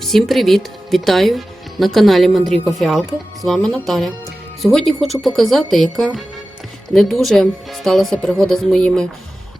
Всім привіт! Вітаю на каналі Мандрівка Фіалки. З вами Наталя. Сьогодні хочу показати, яка не дуже сталася пригода з моїми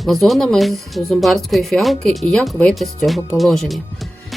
вазонами з зомбарської фіалки і як вийти з цього положення.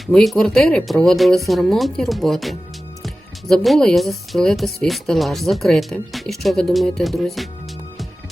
В моїй квартирі проводилися ремонтні роботи. Забула я застелити свій стелаж, закрити. І що ви думаєте, друзі?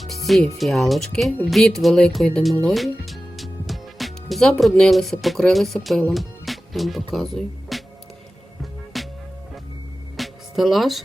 Всі фіалочки від великої до малої забруднилися, покрилися пилом. Я вам показую. Стелаж.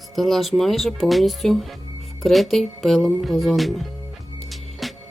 Стелаж майже повністю вкритий пилом вазонами.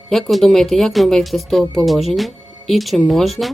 Як ви думаєте, як нам вийти з того положення і чи можна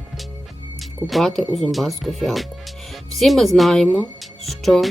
купати у зомбарську фіалку? Всі ми знаємо, що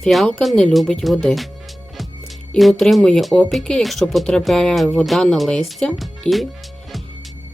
фіалка не любить води і отримує опіки, якщо потрапляє вода на листя і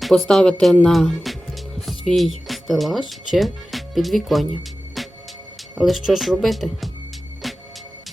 поставити на свій стелаж чи підвіконня. Але що ж робити?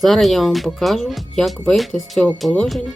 Зараз я вам покажу, як вийти з цього положення,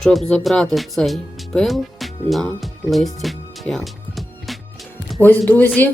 щоб забрати цей пил на листі фіалок. Ось, друзі,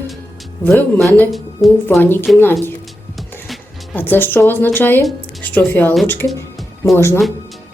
ви в мене у ванній кімнаті. А це що означає? Що фіалочки можна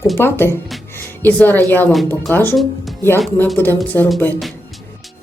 купати. І зараз я вам покажу, як ми будемо це робити.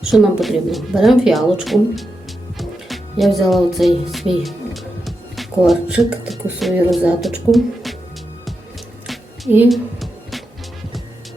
Що нам потрібно? Беремо фіалочку. Я взяла оцей свій корчик, таку свою розеточку. І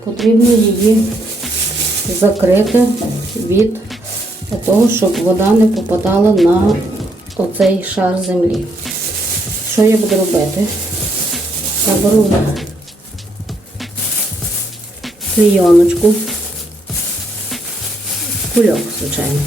потрібно її закрити від того, щоб вода не попадала на оцей шар землі. Що я буду робити? Я беру клейоночку, кульок, звичайно.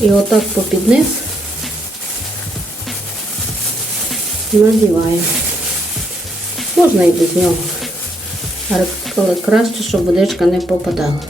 І отак попід низ надіваємо. Можна і без нього, але краще, щоб водичка не попадала.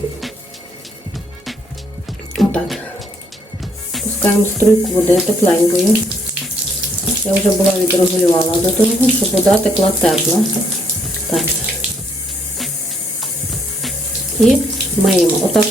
Отак. Пускаємо струйку води тепленькою. Я вже була відрегулювала до того, щоб вода текла тепла. Так. І миємо. Отак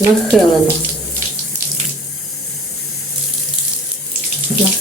нахилено.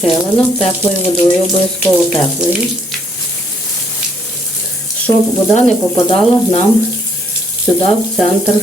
Нахилено теплою водою, обов'язково теплою, щоб вода не попадала нам сюди, в центр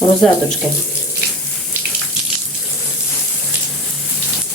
розеточки.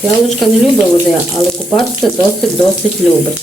Фіалочка не любить води, але купатися досить-досить любить.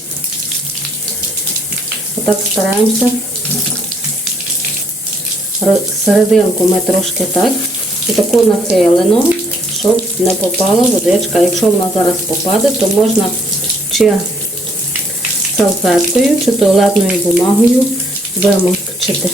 Отак стараємося. Серединку ми трошки так. І таку нахилено, щоб не попала водичка. Якщо вона зараз попаде, то можна чи салфеткою, чи туалетною бумагою вимокчити.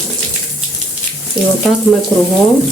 І отак ми кругом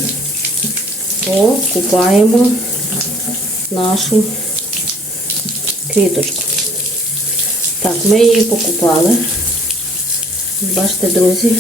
покупаємо нашу квіточку. Так, ми її покупали. Бачите, друзі,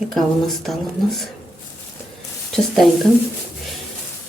яка вона стала у нас чистенька.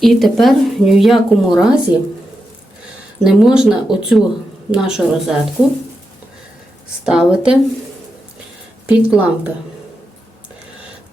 І тепер ні в якому разі не можна оцю нашу розетку ставити під лампи.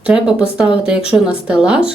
Треба поставити, якщо на стелаж,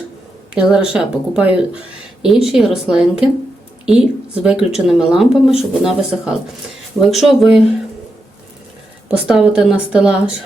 я зараз ще покупаю інші рослинки і з виключеними лампами, щоб вона висихала. Бо якщо ви поставите на стелаж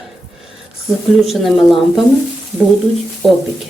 з включеними лампами, будуть опіки.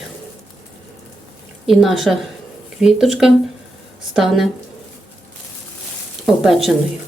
І наша квіточка стане опеченою.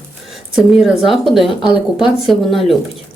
Це міра заходу, але купатися вона любить.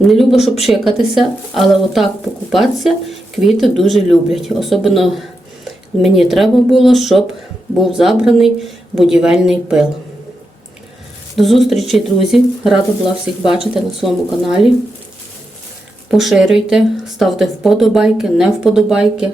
Не любить, щоб пшикатися, але отак покупатися квіти дуже люблять. Особливо мені треба було, щоб був забраний будівельний пил. До зустрічі, друзі! Рада була всіх бачити на своєму каналі. Поширюйте, ставте вподобайки, не вподобайки,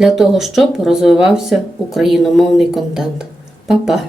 для того, щоб розвивався україномовний контент. Па-па!